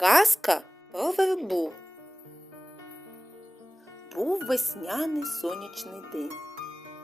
Казка про вербу. Був весняний сонячний день.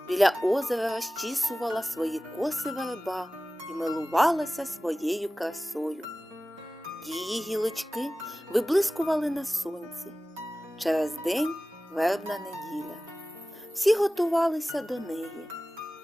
Біля озера розчісувала свої коси верба і милувалася своєю красою. Її гілочки виблискували на сонці. Через день вербна неділя. Всі готувалися до неї.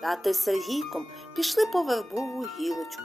Тато з Сергійком пішли по вербову гілочку.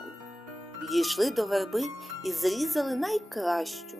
Підійшли до верби і зрізали найкращу.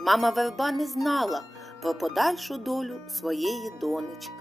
Мама верба не знала про подальшу долю своєї донечки.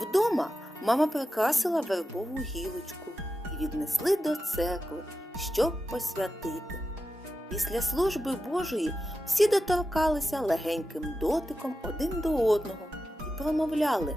Вдома мама прикрасила вербову гілочку і віднесли до церкви, щоб посвятити. Після служби Божої всі доторкалися легеньким дотиком один до одного і промовляли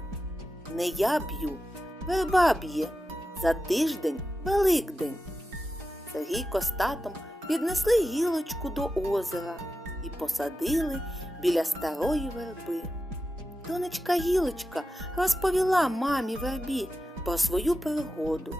Не я б'ю, верба б'є, за тиждень Великдень. Сергійко з татом піднесли гілочку до озера і посадили біля старої верби. Донечка гілочка розповіла мамі вербі про свою пригоду.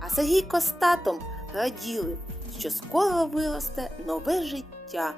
А Сергійко з татом раділи, що скоро виросте нове життя,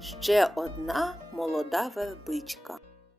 ще одна молода вербичка.